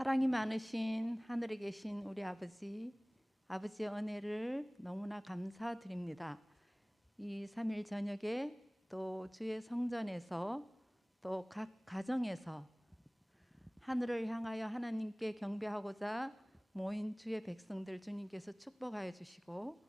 사랑이 많으신 하늘에 계신 우리 아버지, 아버지의 은혜를 너무나 감사드립니다. 이 3일 저녁에 또 주의 성전에서 또 각 가정에서 하늘을 향하여 하나님께 경배하고자 모인 주의 백성들 주님께서 축복하여 주시고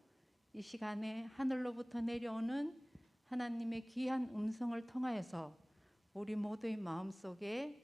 이 시간에 하늘로부터 내려오는 하나님의 귀한 음성을 통하여서 우리 모두의 마음속에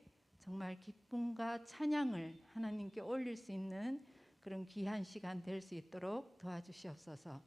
정말 기쁨과 찬양을 하나님께 올릴 수 있는 그런 귀한 시간 될 수 있도록 도와주시옵소서.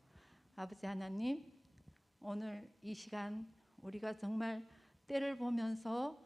아버지 하나님, 오늘 이 시간 우리가 정말 때를 보면서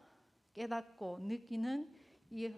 깨닫고 느끼는 이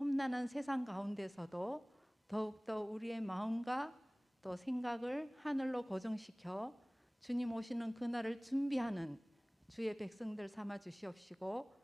험난한 세상 가운데서도 더욱더 우리의 마음과 또 생각을 하늘로 고정시켜 주님 오시는 그날을 준비하는 주의 백성들 삼아 주시옵시고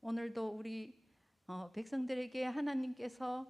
오늘도 우리 어, 백성들에게 하나님께서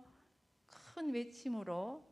큰 외침으로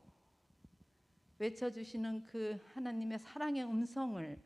외쳐주시는 그 하나님의 사랑의 음성을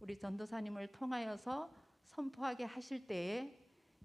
우리 전도사님을 통하여서 선포하게 하실 때에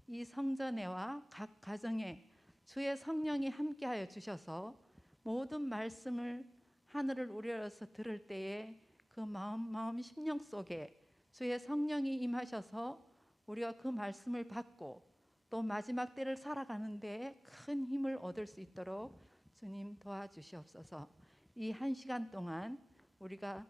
이 성전에와 각 가정에 주의 성령이 함께하여 주셔서 모든 말씀을 하늘을 우려서 들을 때에 그 마음 마음 심령 속에 주의 성령이 임하셔서 우리가 그 말씀을 받고 또 마지막 때를 살아가는데 큰 힘을 얻을 수 있도록 주님 도와주시옵소서. 이 한 시간 동안 우리가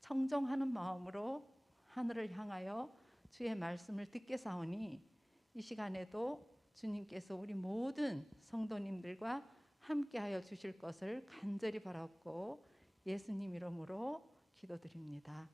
청정하는 마음으로 하늘을 향하여 주의 말씀을 듣게 사오니 이 시간에도 주님께서 우리 모든 성도님들과 함께하여 주실 것을 간절히 바랐고 예수님 이름으로 기도드립니다.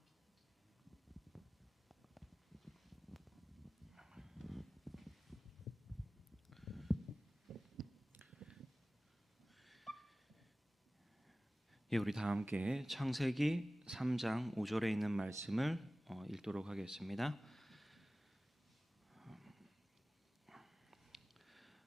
예, 우리 다 함께 창세기 3장 5절에 있는 말씀을 어, 읽도록 하겠습니다.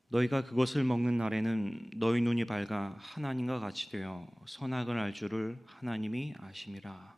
너희가 그것을 먹는 날에는 너희 눈이 밝아 하나님과 같이 되어 선악을 알 줄을 하나님이 아심이라.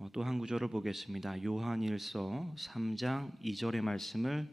어, 또한 구절을 보겠습니다. 요한일서 3장 2절의 말씀을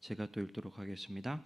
제가 또 읽도록 하겠습니다.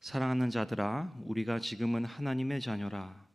사랑하는 자들아, 우리가 지금은 하나님의 자녀라.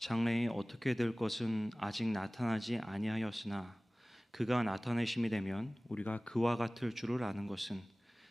장래에 어떻게 될 것은 아직 나타나지 아니하였으나 그가 나타내심이 되면 우리가 그와 같을 줄을 아는 것은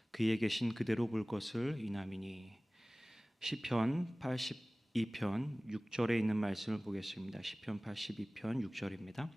그에 계신 그대로 볼 것을 이남이니 시편 82편 6절에 있는 말씀을 보겠습니다. 시편 82편 6절입니다.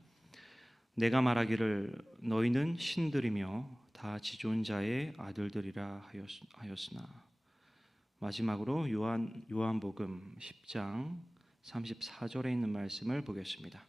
내가 말하기를 너희는 신들이며 다 지존자의 아들들이라 하였으나 마지막으로 요한 요한복음 10장 34절에 있는 말씀을 보겠습니다.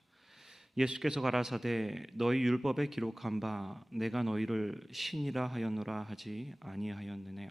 예수께서 가라사대 너희 율법에 기록한 바 내가 너희를 신이라 하였노라 하지 아니하였느냐.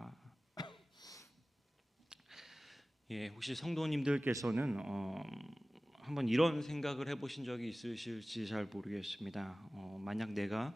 예, 혹시 성도님들께서는 어, 한번 이런 생각을 해보신 적이 있으실지 잘 모르겠습니다. 어, 만약 내가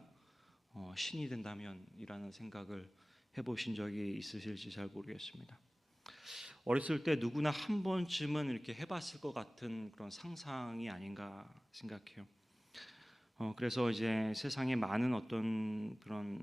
어, 신이 된다면이라는 생각을 해보신 적이 있으실지 잘 모르겠습니다. 어렸을 때 누구나 한 번쯤은 이렇게 해봤을 것 같은 그런 상상이 아닌가 생각해요. 어, 그래서 이제 세상에 많은 어떤 그런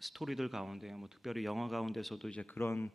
스토리들 가운데, 뭐 특별히 영화 가운데서도 이제 그런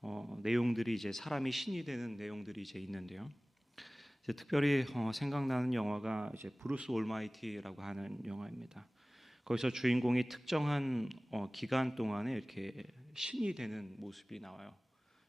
어, 내용들이 이제 사람이 신이 되는 내용들이 이제 있는데요. 이제 특별히 어, 생각나는 영화가 이제 브루스 올마이티라고 하는 영화입니다. 거기서 주인공이 특정한 어, 기간 동안에 이렇게 신이 되는 모습이 나와요.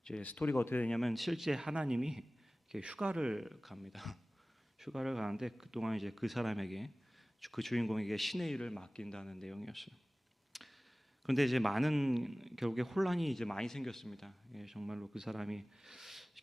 이제 스토리가 어떻게 되냐면 실제 하나님이 휴가를 갑니다. 휴가를 가는데 그 동안 이제 그 사람에게 그 주인공에게 신의 일을 맡긴다는 내용이었어요. 그런데 이제 많은 결국에 혼란이 이제 많이 생겼습니다. 예, 정말로 그 사람이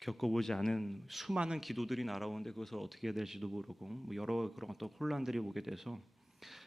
겪어보지 않은 수많은 기도들이 날아오는데 그것을 어떻게 해야 될지도 모르고 뭐 여러 그런 어떤 혼란들이 오게 돼서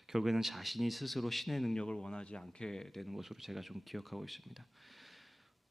결국에는 자신이 스스로 신의 능력을 원하지 않게 되는 것으로 제가 좀 기억하고 있습니다.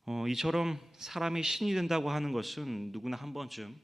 어, 이처럼 사람이 신이 된다고 하는 것은 누구나 한 번쯤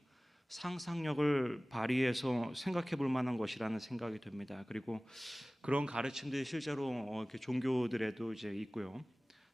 상상력을 발휘해서 생각해 볼 만한 것이라는 생각이 듭니다. 그리고 그런 가르침들이 실제로 어, 이렇게 종교들에도 이제 있고요.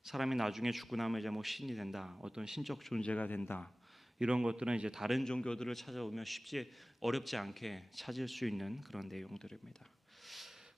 사람이 나중에 죽고 나면 이제 뭐 신이 된다, 어떤 신적 존재가 된다. 이런 것들은 이제 다른 종교들을 찾아보면 쉽지 어렵지 않게 찾을 수 있는 그런 내용들입니다.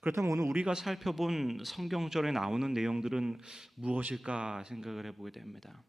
그렇다면 오늘 우리가 살펴본 성경절에 나오는 내용들은 무엇일까 생각을 해보게 됩니다.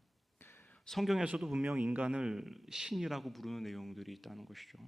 성경에서도 분명 인간을 신이라고 부르는 내용들이 있다는 것이죠.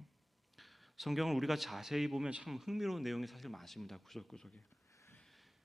성경을 우리가 자세히 보면 참 흥미로운 내용이 사실 많습니다. 구석구석에.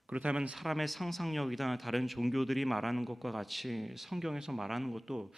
그렇다면 사람의 상상력이나 다른 종교들이 말하는 것과 같이 성경에서 말하는 것도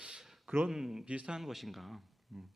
그런 비슷한 것인가? 음.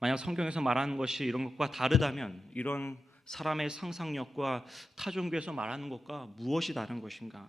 만약 성경에서 말하는 것이 이런 것과 다르다면 이런 사람의 상상력과 타 종교에서 말하는 것과 무엇이 다른 것인가?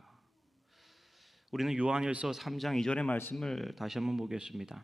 우리는 요한일서 3장 2절의 말씀을 다시 한번 보겠습니다.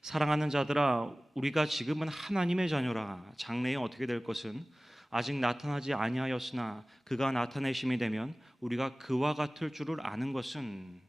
사랑하는 자들아 우리가 지금은 하나님의 자녀라 장래에 어떻게 될 것은 아직 나타나지 아니하였으나 그가 나타내심이 되면 우리가 그와 같을 줄을 아는 것은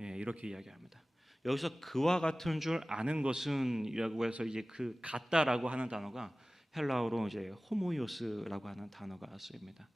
예, 이렇게 이야기합니다. 여기서 그와 같은 줄 아는 것은이라고 해서 이제 그 같다라고 하는 단어가 헬라어로 이제 호모이오스라고 하는 단어가 쓰입니다.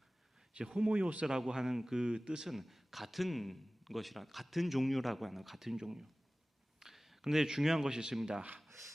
이제 호모이오스라고 하는 그 뜻은 같은 것이라 같은 종류라고 하는 같은 종류. 그런데 중요한 것이 있습니다.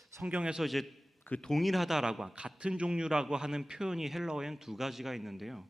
성경에서 이제 그 동일하다라고 같은 종류라고 하는 표현이 헬라어엔 두 가지가 있는데요.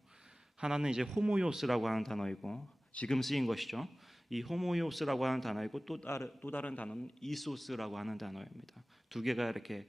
하나는 이제 호모이오스라고 하는 단어이고 지금 쓰인 것이죠. 이 호모이오스라고 하는 단어이고 또 다른 또 다른 단어는 이소스라고 하는 단어입니다. 두 개가 이렇게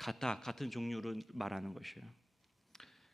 같다 같은 종류를 말하는 것이에요.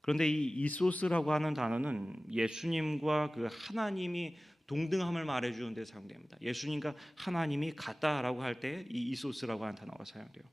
그런데 이 이소스라고 하는 단어는 예수님과 그 하나님이 동등함을 말해 주는 데 사용됩니다. 예수님과 하나님이 같다라고 할 때 이 이소스라고 하는 단어가 사용돼요.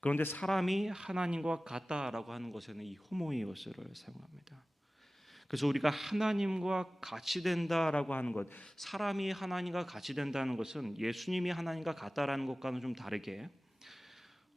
그런데 사람이 하나님과 같다라고 하는 것에는 이 호모이오스를 사용합니다. 그래서 우리가 하나님과 같이 된다라고 하는 것, 사람이 하나님과 같이 된다는 것은 예수님이 하나님과 같다라는 것과는 좀 다르게 어,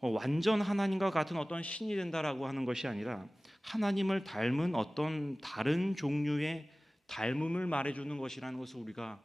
완전 하나님과 같은 어떤 신이 된다라고 하는 것이 아니라 하나님을 닮은 어떤 다른 종류의 닮음을 말해주는 것이라는 것을 우리가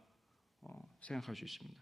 어, 생각할 수 있습니다.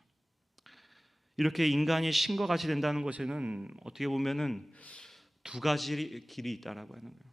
이렇게 인간이 신과 같이 된다는 것에는 어떻게 보면은 두 가지 길이 있다라고 하는 거예요.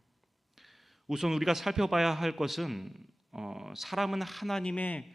우선 우리가 살펴봐야 할 것은 어, 사람은 하나님의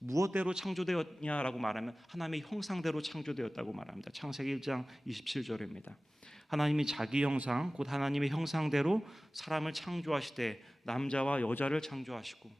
무엇대로 창조되었냐라고 말하면 하나님의 형상대로 창조되었다고 말합니다. 창세기 1장 27절입니다. 하나님이 자기 형상 곧 하나님의 형상대로 사람을 창조하시되 남자와 여자를 창조하시고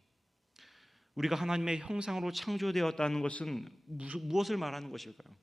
우리가 하나님의 형상으로 창조되었다는 것은 무엇을 말하는 것일까요?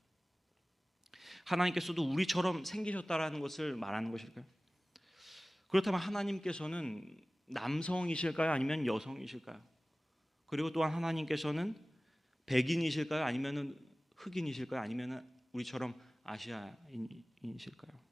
하나님께서도 우리처럼 생기셨다라는 것을 말하는 것일까요? 그렇다면 하나님께서는 남성이실까요? 아니면 여성이실까요? 그리고 또한 하나님께서는 백인이실까요? 아니면 흑인이실까요? 아니면 우리처럼 아시아인이실까요?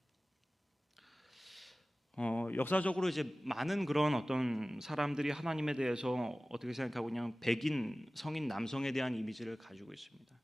어, 역사적으로 이제 많은 그런 어떤 사람들이 하나님에 대해서 어떻게 생각하고 그냥 백인 성인 남성에 대한 이미지를 가지고 있습니다.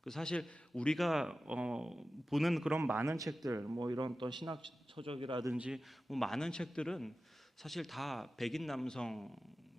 그 사실 우리가 어, 보는 그런 많은 책들, 뭐 이런 어떤 신학 서적이라든지 뭐 많은 책들은 사실 다 백인 남성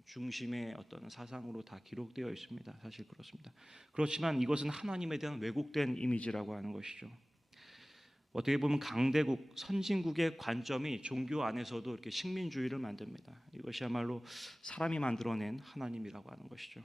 중심의 어떤 사상으로 다 기록되어 있습니다. 사실 그렇습니다. 그렇지만 이것은 하나님에 대한 왜곡된 이미지라고 하는 것이죠. 어떻게 보면 강대국, 선진국의 관점이 종교 안에서도 이렇게 식민주의를 만듭니다. 이것이야말로 사람이 만들어낸 하나님이라고 하는 것이죠.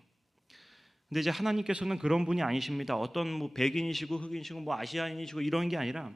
근데 이제 하나님께서는 그런 분이 아니십니다. 어떤 뭐 백인이시고 흑인이시고 뭐 아시아인이시고 이런 게 아니라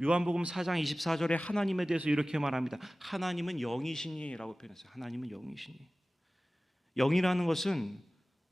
요한복음 4장 24절에 하나님에 대해서 이렇게 말합니다. 하나님은 영이시니라고 표현했어요. 하나님은 영이시니. 영이라는 것은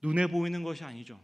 눈에 보이는 것이 아니죠.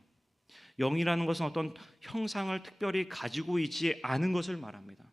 영이라는 것은 어떤 형상을 특별히 가지고 있지 않은 것을 말합니다.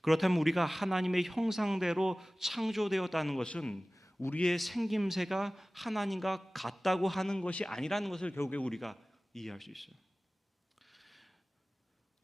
그렇다면 우리가 하나님의 형상대로 창조되었다는 것은 우리의 생김새가 하나님과 같다고 하는 것이 아니라는 것을 결국에 우리가 이해할 수 있어요.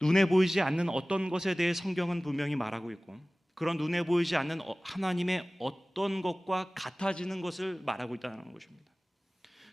눈에 보이지 않는 어떤 것에 대해 성경은 분명히 말하고 있고 그런 눈에 보이지 않는 어, 하나님의 어떤 것과 같아지는 것을 말하고 있다는 것입니다.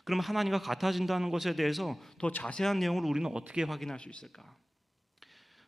그럼 하나님과 같아진다는 것에 대해서 더 자세한 내용을 우리는 어떻게 확인할 수 있을까?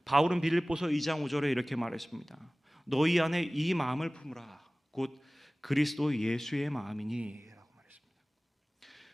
바울은 빌립보서 2장 5절에 이렇게 말했습니다. 너희 안에 이 마음을 품으라. 곧 그리스도 예수의 마음이니라고 말했습니다.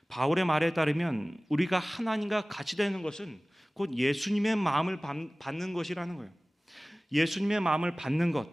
바울의 말에 따르면 우리가 하나님과 같이 되는 것은 곧 예수님의 마음을 받는 것이라는 거예요. 예수님의 마음을 받는 것,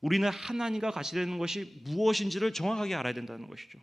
우리는 하나님과 같이 되는 것이 무엇인지를 정확하게 알아야 된다는 것이죠.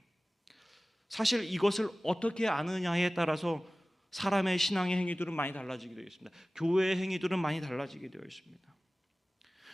사실 이것을 어떻게 아느냐에 따라서 사람의 신앙의 행위들은 많이 달라지게 되어 있습니다. 교회의 행위들은 많이 달라지게 되어 있습니다.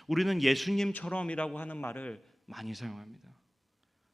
우리는 예수님처럼이라고 하는 말을 많이 사용합니다.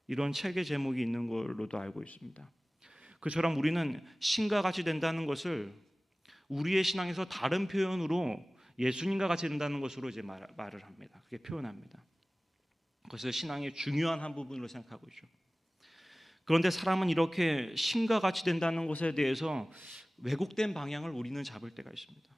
이런 책의 제목이 있는 걸로도 알고 있습니다. 그처럼 우리는 신과 같이 된다는 것을 우리의 신앙에서 다른 표현으로 예수님과 같이 된다는 것으로 이제 말, 말을 합니다. 그게 표현합니다. 그것을 신앙의 중요한 한 부분으로 생각하고 있죠. 그런데 사람은 이렇게 신과 같이 된다는 것에 대해서 왜곡된 방향을 우리는 잡을 때가 있습니다.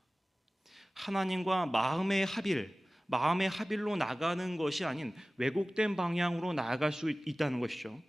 하나님과 마음의 합일, 마음의 합일로 나가는 것이 아닌 왜곡된 방향으로 나아갈 수 있- 있다는 것이죠.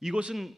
이것은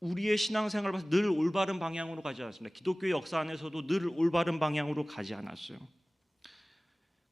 우리의 신앙생활을 봐서 늘 올바른 방향으로 가지 않습니다. 기독교의 역사 안에서도 늘 올바른 방향으로 가지 않았어요.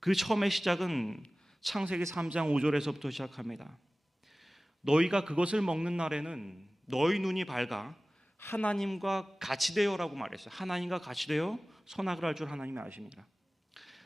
그 처음의 시작은 창세기 3장 5절에서부터 시작합니다. 너희가 그것을 먹는 날에는 너희 눈이 밝아 하나님과 같이 되어라고 말했어요. 하나님과 같이 되어 선악을 할 줄 하나님이 아십니다.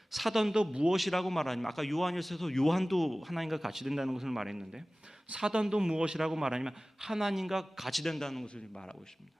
사단도 무엇이라고 말하냐면 아까 요한일서에서 요한도 하나님과 같이 된다는 것을 말했는데 사단도 무엇이라고 말하냐면 하나님과 같이 된다는 것을 말하고 있습니다.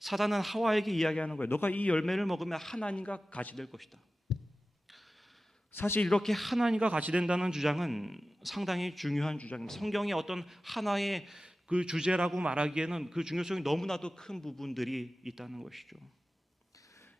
사단은 하와에게 이야기하는 거예요. 너가 이 열매를 먹으면 하나님과 같이 될 것이다. 사실 이렇게 하나님과 같이 된다는 주장은 상당히 중요한 주장입니다. 성경의 어떤 하나의 그 주제라고 말하기에는 그 중요성이 너무나도 큰 부분들이 있다는 것이죠.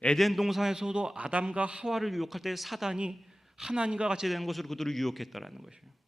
에덴 동산에서도 아담과 하와를 유혹할 때 사단이 하나님과 같이 되는 것으로 그들을 유혹했다라는 것이에요.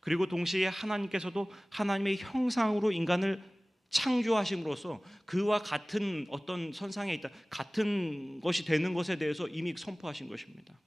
그리고 동시에 하나님께서도 하나님의 형상으로 인간을 창조하심으로써 그와 같은 어떤 선상에 있다 같은 것이 되는 것에 대해서 이미 선포하신 것입니다.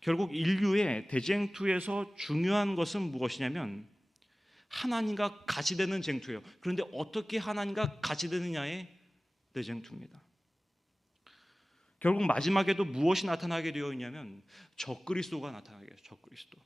결국 인류의 대쟁투에서 중요한 것은 무엇이냐면 하나님과 같이 되는 쟁투예요. 그런데 어떻게 하나님과 같이 되느냐의 대쟁투입니다. 결국 마지막에도 무엇이 나타나게 되어 있냐면 적그리스도가 나타나게 돼요. 적그리스도.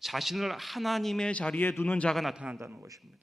자신을 하나님의 자리에 두는 자가 나타난다는 것입니다.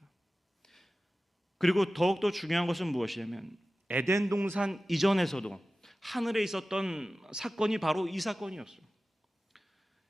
그리고 더욱더 중요한 것은 무엇이냐면 에덴 동산 이전에서도 하늘에 있었던 사건이 바로 이 사건이었어요.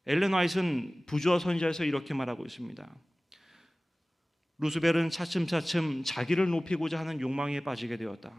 엘렌 화이트는 부조와 선지자에서 이렇게 말하고 있습니다. 루스벨은 차츰차츰 자기를 높이고자 하는 욕망에 빠지게 되었다.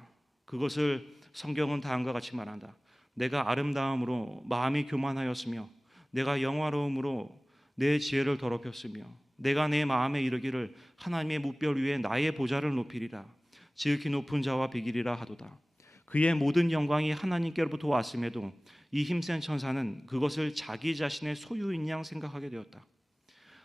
그것을 성경은 다음과 같이 말한다. 내가 아름다움으로 마음이 교만하였으며 내가 영화로움으로 내 지혜를 더럽혔으며 내가 내 마음에 이르기를 하나님의 무별 위에 나의 보좌를 높이리라 지극히 높은 자와 비기리라 하도다. 그의 모든 영광이 하나님께로부터 왔음에도 이 힘센 천사는 그것을 자기 자신의 소유인 양 생각하게 되었다.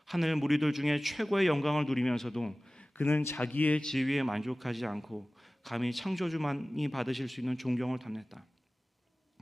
하늘 무리들 중에 최고의 영광을 누리면서도 그는 자기의 지위에 만족하지 않고 감히 창조주만이 받으실 수 있는 존경을 탐냈다.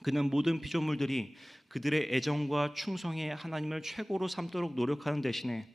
그는 모든 피조물들이 그들의 애정과 충성에 하나님을 최고로 삼도록 노력하는 대신에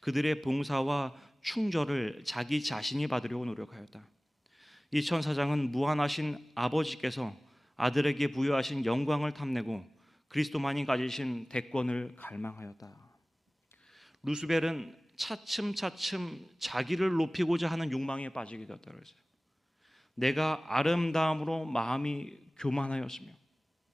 그들의 봉사와 충절을 자기 자신이 받으려고 노력하였다. 이 천사장은 무한하신 아버지께서 아들에게 부여하신 영광을 탐내고 그리스도만이 가지신 대권을 갈망하였다. 루스벨은 차츰차츰 자기를 높이고자 하는 욕망에 빠지게 되었다 그랬어요. 내가 아름다움으로 마음이 교만하였으며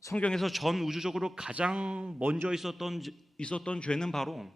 성경에서 전 우주적으로 가장 먼저 있었던 있었던 죄는 바로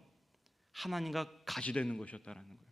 하나님과 같이 되는 것이었다라는 거예요.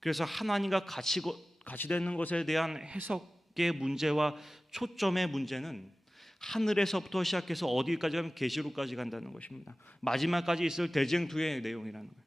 그래서 하나님과 같이 같이 되는 것에 대한 해석의 문제와 초점의 문제는 하늘에서부터 시작해서 어디까지 가면 계시록까지 간다는 것입니다. 마지막까지 있을 대쟁투의 내용이라는 거예요.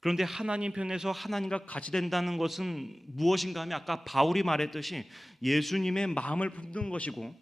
그런데 하나님 편에서 하나님과 같이 된다는 것은 무엇인가 하면 아까 바울이 말했듯이 예수님의 마음을 품는 것이고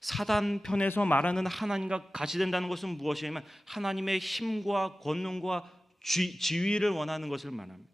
사단 편에서 말하는 하나님과 같이 된다는 것은 무엇이냐면 하나님의 힘과 권능과 지, 지위를 원하는 것을 말합니다.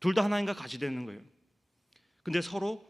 둘 다 하나님과 같이 되는 거예요. 근데 서로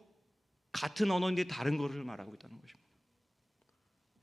같은 언어인데 다른 것을 말하고 있다는 것입니다.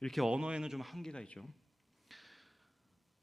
이렇게 언어에는 좀 한계가 있죠.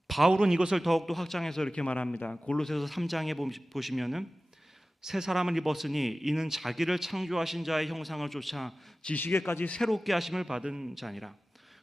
바울은 이것을 더욱더 확장해서 이렇게 말합니다. 골로새서 3장에 보시면은 새 사람을 입었으니 이는 자기를 창조하신 자의 형상을 쫓아 지식에까지 새롭게 하심을 받은 자니라.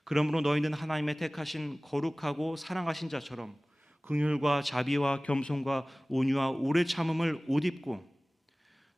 그러므로 너희는 하나님의 택하신 거룩하고 사랑하신 자처럼 긍휼과 자비와 겸손과 온유와 오래 참음을 옷 입고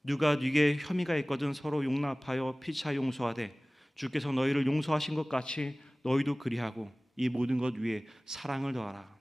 누가 네게 혐의가 있거든 서로 용납하여 피차 용서하되 주께서 너희를 용서하신 것 같이 너희도 그리하고 이 모든 것 위에 사랑을 더하라.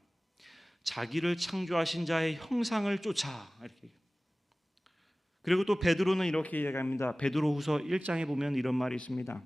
자기를 창조하신 자의 형상을 쫓아 이렇게. 그리고 또 베드로는 이렇게 얘기합니다. 베드로후서 1장에 보면 이런 말이 있습니다.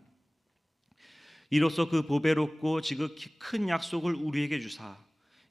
이로써 그 보배롭고 지극히 큰 약속을 우리에게 주사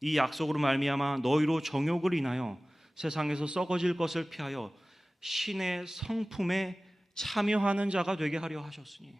이 약속으로 말미암아 너희로 정욕을 인하여 세상에서 썩어질 것을 피하여 신의 성품에 참여하는 자가 되게 하려 하셨으니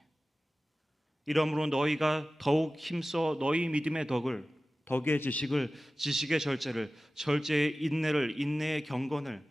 이러므로 너희가 더욱 힘써 너희 믿음의 덕을 덕의 지식을 지식의 절제를 절제의 인내를 인내의 경건을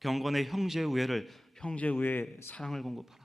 경건의 형제 우애를 형제 우애의 사랑을 공급하라.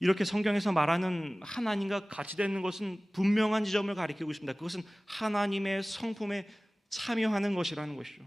이렇게 성경에서 말하는 하나님과 같이 되는 것은 분명한 지점을 가리키고 있습니다. 그것은 하나님의 성품에 참여하는 것이라는 것이죠.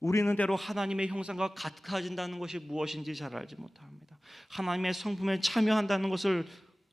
우리는 때로 하나님의 형상과 같아진다는 것이 무엇인지 잘 알지 못합니다. 하나님의 성품에 참여한다는 것을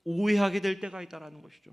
오해하게 될 때가 있다라는 것이죠.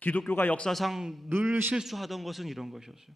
기독교가 역사상 늘 실수하던 것은 이런 것이었어요.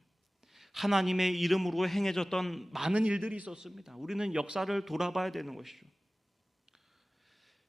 하나님의 이름으로 행해졌던 많은 일들이 있었습니다. 우리는 역사를 돌아봐야 되는 것이죠.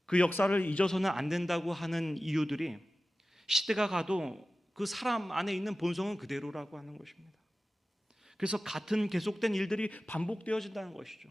그 역사를 잊어서는 안 된다고 하는 이유들이 시대가 가도 그 사람 안에 있는 본성은 그대로라고 하는 것입니다. 그래서 같은 계속된 일들이 반복되어진다는 것이죠.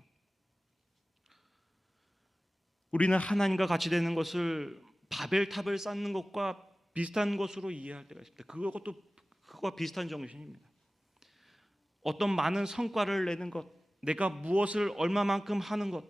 우리는 하나님과 같이 되는 것을 바벨탑을 쌓는 것과 비슷한 것으로 이해할 때가 있습니다. 그것도 그와 비슷한 정신입니다. 어떤 많은 성과를 내는 것, 내가 무엇을 얼마만큼 하는 것,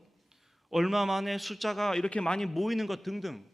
얼마만의 숫자가 이렇게 많이 모이는 것 등등.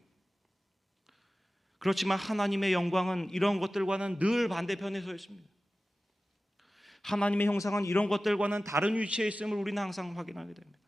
그렇지만 하나님의 영광은 이런 것들과는 늘 반대편에 서 있습니다. 하나님의 형상은 이런 것들과는 다른 위치에 있음을 우리는 항상 확인하게 됩니다.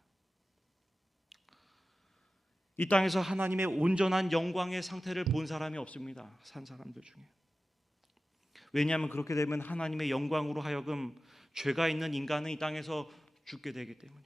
이 땅에서 하나님의 온전한 영광의 상태를 본 사람이 없습니다. 산 사람들 중에. 왜냐하면 그렇게 되면 하나님의 영광으로 하여금 죄가 있는 인간은 이 땅에서 죽게 되기 때문에.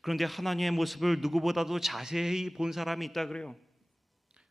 그런데 하나님의 모습을 누구보다도 자세히 본 사람이 있다 그래요.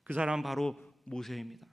그 사람은 바로 모세입니다.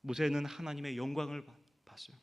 모세는 하나님의 영광을 봤어요.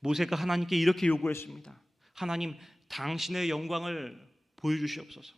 모세가 하나님께 이렇게 요구했습니다. 하나님, 당신의 영광을 보여주시옵소서.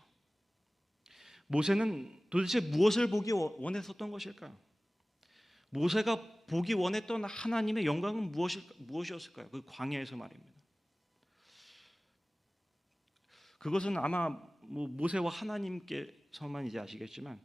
모세는 도대체 무엇을 보기 원했었던 것일까요? 모세가 보기 원했던 하나님의 영광은 무엇이었을까요? 그 광야에서 말입니다. 그것은 아마 뭐 모세와 하나님께서만 이제 아시겠지만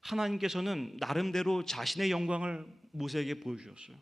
하나님께서는 나름대로 자신의 영광을 모세에게 보여주셨어요.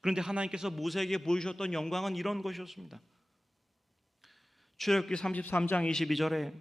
그런데 하나님께서 모세에게 보여주셨던 영광은 이런 것이었습니다. 출애굽기 33장 22절에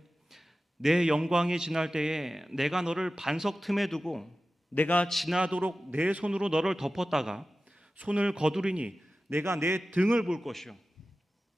내 영광이 지날 때에 내가 너를 반석 틈에 두고 내가 지나도록 내 손으로 너를 덮었다가 손을 거두리니 내가 내 등을 볼 것이요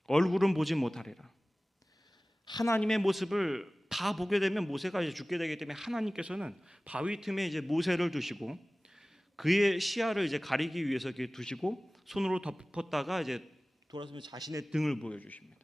얼굴은 보지 못하리라. 하나님의 모습을 다 보게 되면 모세가 이제 죽게 되기 때문에 하나님께서는 바위 틈에 이제 모세를 두시고 그의 시야를 이제 가리기 위해서 이렇게 두시고 손으로 덮었다가 이제 돌아서면 자신의 등을 보여주십니다.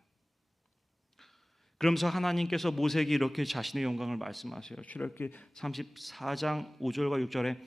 그러면서 하나님께서 모세에게 이렇게 자신의 영광을 말씀하세요. 출애굽기 34장 5절과 6절에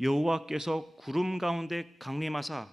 여호와께서 구름 가운데 강림하사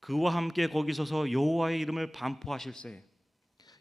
그와 함께 거기 서서 여호와의 이름을 반포하실세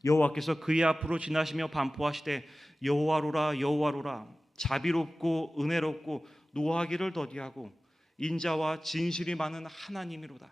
여호와께서 그의 앞으로 지나시며 반포하시되 여호와로라 여호와로라 자비롭고 은혜롭고 노하기를 더디하고 인자와 진실이 많은 하나님이로다.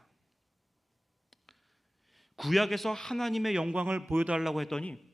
구약에서 하나님의 영광을 보여달라고 했더니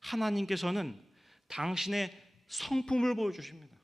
하나님께서는 당신의 성품을 보여주십니다.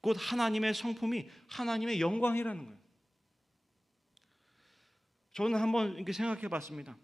곧 하나님의 성품이 하나님의 영광이라는 거예요. 저는 한번 이렇게 생각해 봤습니다.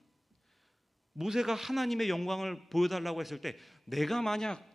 모세가 하나님의 영광을 보여달라고 했을 때 내가 만약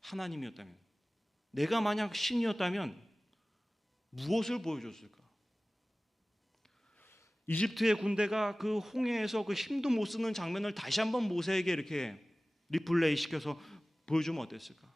하나님이었다면 내가 만약 신이었다면 무엇을 보여줬을까? 이집트의 군대가 그 홍해에서 그 힘도 못 쓰는 장면을 다시 한번 모세에게 이렇게 리플레이 시켜서 보여주면 어땠을까?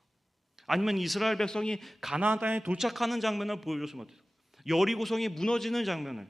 아니면 이스라엘 백성이 가나안 땅에 도착하는 장면을 보여줬으면 어땠을까? 여리고성이 무너지는 장면을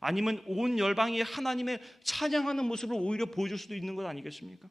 아니면 온 열방이 하나님의 찬양하는 모습을 오히려 보여줄 수도 있는 것 아니겠습니까?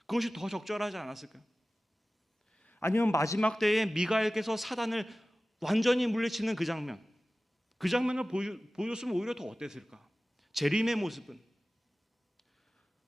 그것이 더 적절하지 않았을까요? 아니면 마지막 때에 미가엘께서 사단을 완전히 물리치는 그 장면, 그 장면을 보여줬으면 오히려 더 어땠을까? 재림의 모습은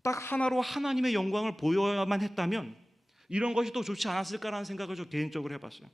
딱 하나로 하나님의 영광을 보여야만 했다면 이런 것이 더 좋지 않았을까라는 생각을 저 개인적으로 해봤어요.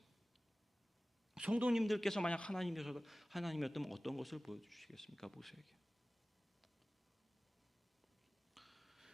성도님들께서 만약 하나님이셔서 하나님이었다면 어떤 것을 보여주시겠습니까 모세에게?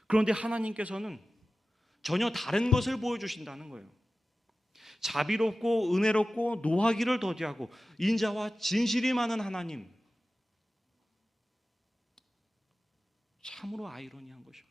그런데 하나님께서는 전혀 다른 것을 보여주신다는 거예요. 자비롭고 은혜롭고 노하기를 더디하고 인자와 진실이 많은 하나님. 참으로 아이러니한 것입니다.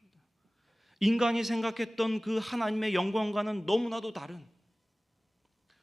인간이 생각했던 그 하나님의 영광과는 너무나도 다른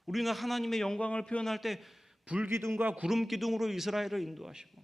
우리는 하나님의 영광을 표현할 때 불기둥과 구름 기둥으로 이스라엘을 인도하시고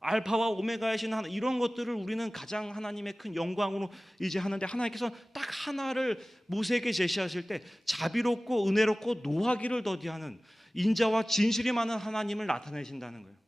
알파와 오메가이신 하나 이런 것들을 우리는 가장 하나님의 큰 영광으로 이제 하는데 하나님께서 딱 하나를 모세에게 제시하실 때 자비롭고 은혜롭고 노하기를 더디하는 인자와 진실이 많은 하나님을 나타내신다는 거예요.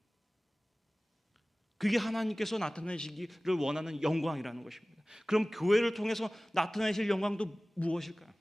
그게 하나님께서 나타내시기를 원하는 영광이라는 것입니다. 그럼 교회를 통해서 나타내실 영광도 무엇일까요?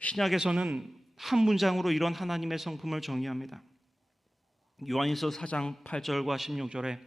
신약에서는 한 문장으로 이런 하나님의 성품을 정의합니다. 요한일서 4장 8절과 16절에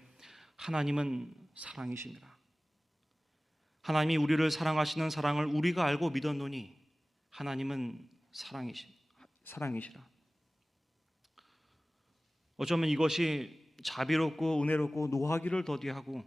하나님은 사랑이십니다. 하나님이 우리를 사랑하시는 사랑을 우리가 알고 믿었노니 하나님은 사랑이시 사랑이시라. 어쩌면 이것이 자비롭고 은혜롭고 노하기를 더디하고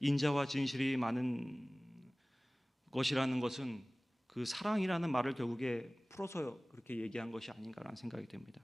인자와 진실이 많은 것이라는 것은 그 사랑이라는 말을 결국에 풀어서 그렇게 얘기한 것이 아닌가라는 생각이 듭니다.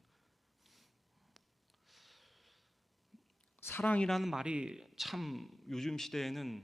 사랑이라는 말이 참 요즘 시대에는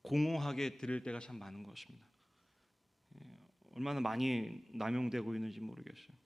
공허하게 들을 때가 참 많은 것입니다. 예, 얼마나 많이 남용되고 있는지 모르겠어요.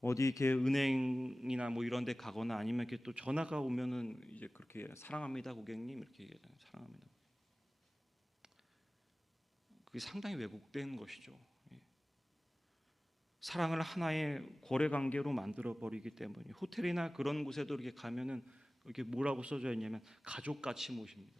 어디 이렇게 은행이나 뭐 이런 데 가거나 아니면 이렇게 또 전화가 오면은 이제 그렇게 사랑합니다 고객님 이렇게 얘기하잖아요. 사랑합니다. 그게 상당히 왜곡된 것이죠. 예. 사랑을 하나의 거래 관계로 만들어 버리기 때문에 호텔이나 그런 곳에도 이렇게 가면은 이렇게 뭐라고 써져 있냐면 가족같이 모십니다.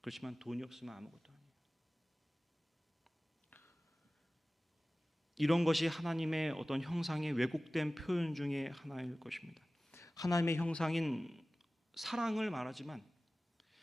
그렇지만 돈이 없으면 아무것도 아니에요. 이런 것이 하나님의 어떤 형상의 왜곡된 표현 중에 하나일 것입니다. 하나님의 형상인 사랑을 말하지만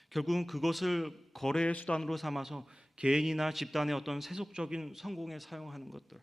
결국은 그것을 거래의 수단으로 삼아서 개인이나 집단의 어떤 세속적인 성공에 사용하는 것들.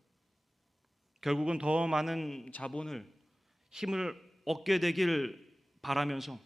결국은 더 많은 자본을 힘을 얻게 되길 바라면서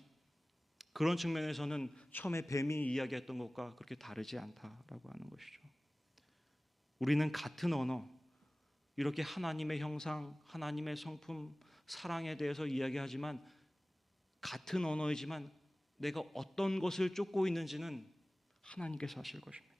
그런 측면에서는 처음에 뱀이 이야기했던 것과 그렇게 다르지 않다라고 하는 것이죠. 우리는 같은 언어, 이렇게 하나님의 형상, 하나님의 성품, 사랑에 대해서 이야기하지만 같은 언어이지만 내가 어떤 것을 쫓고 있는지는 하나님께서 하실 것입니다.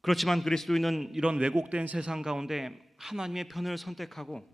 그렇지만 그리스도인은 이런 왜곡된 세상 가운데 하나님의 편을 선택하고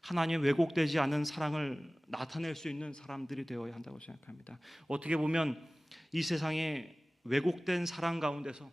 하나님의 왜곡되지 않은 사랑을 나타낼 수 있는 사람들이 되어야 한다고 생각합니다. 어떻게 보면 이 세상의 왜곡된 사랑 가운데서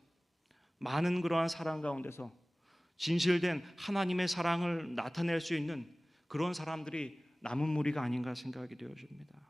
많은 그러한 사랑 가운데서 진실된 하나님의 사랑을 나타낼 수 있는 그런 사람들이 남은 무리가 아닌가 생각이 되어집니다.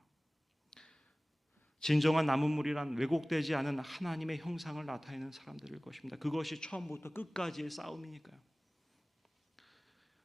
진정한 남은 무리란 왜곡되지 않은 하나님의 형상을 나타내는 사람들일 것입니다. 그것이 처음부터 끝까지의 싸움이니까요.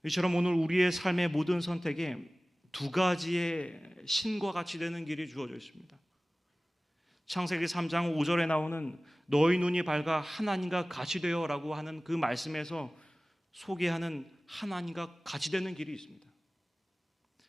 이처럼 오늘 우리의 삶의 모든 선택에 두 가지의 신과 같이 되는 길이 주어져 있습니다. 창세기 3장 5절에 나오는 너희 눈이 밝아 하나님과 같이 되어라고 하는 그 말씀에서 소개하는 하나님과 같이 되는 길이 있습니다.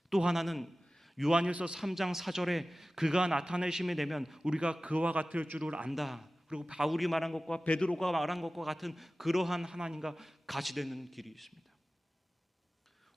또 하나는 요한일서 3장 4절에 그가 나타내심이 되면 우리가 그와 같을 줄을 안다. 그리고 바울이 말한 것과 베드로가 말한 것과 같은 그러한 하나님과 같이 되는 길이 있습니다.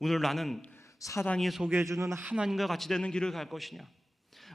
오늘 나는 사단이 소개해 주는 하나님과 같이 되는 길을 갈 것이냐?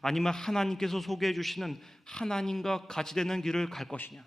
아니면 하나님께서 소개해 주시는 하나님과 같이 되는 길을 갈 것이냐?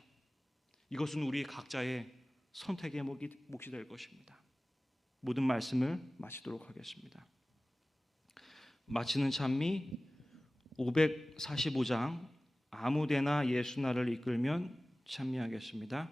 이것은 우리 각자의 선택의 몫이, 몫이 될 것입니다. 모든 말씀을 마치도록 하겠습니다. 마치는 찬미 545장 아무데나 예수 나를 이끌면 찬미하겠습니다.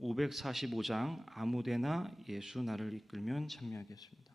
545장 아무데나 예수 나를 이끌면 찬미하겠습니다.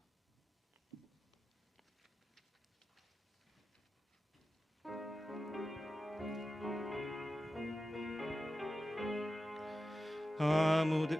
아무데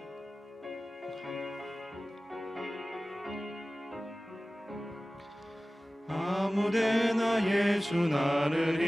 아무데나 예수 나를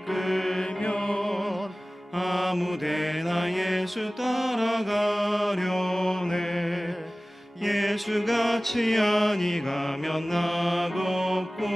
이끌면 아무데나 예수 따라가려네. 예수같이 아니 가면 나겁고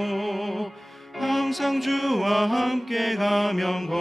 항상 주와 함께 가면 겁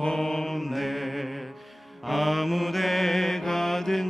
없네. 아무데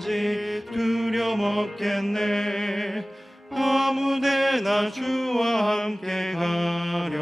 가든지 두려움 없겠네. 아무데나 나 주와 함께 가려네.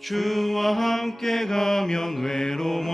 주와 함께 가면 외로움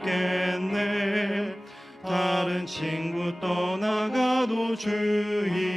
없겠네. 다른 친구 떠나가도 주있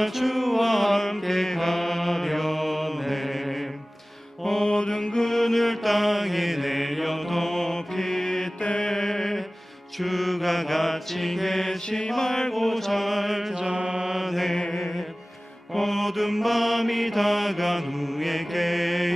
나 주와 함께 가려네. 어두운 그늘 땅에 내려 덮일 때 주가 같이 계시 말고 잘 자네. 어두운 밤이 다간 후에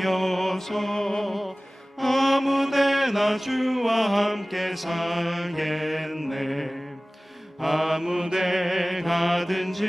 깨어서 아무 데나 주와 함께 살겠네. 아무 데 가든지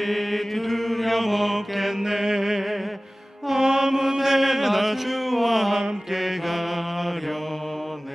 두려움 없겠네 아무 데나 주와 함께 가려네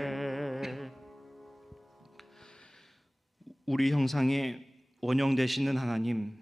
우리 형상의 원형 되시는 하나님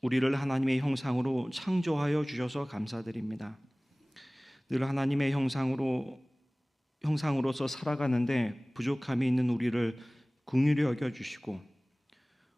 우리를 하나님의 형상으로 창조하여 주셔서 감사드립니다. 늘 하나님의 형상으로 형상으로서 살아가는데 부족함이 있는 우리를 긍휼히 여겨 주시고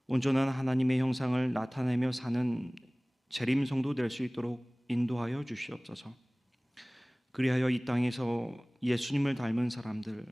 온전한 하나님의 형상을 나타내며 사는 재림 성도 될 수 있도록 인도하여 주시옵소서. 그리하여 이 땅에서 예수님을 닮은 사람들,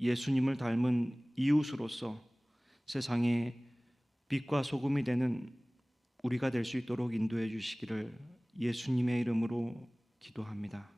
예수님을 닮은 이웃으로서 세상에 빛과 소금이 되는 우리가 될 수 있도록 인도해 주시기를 예수님의 이름으로 기도합니다.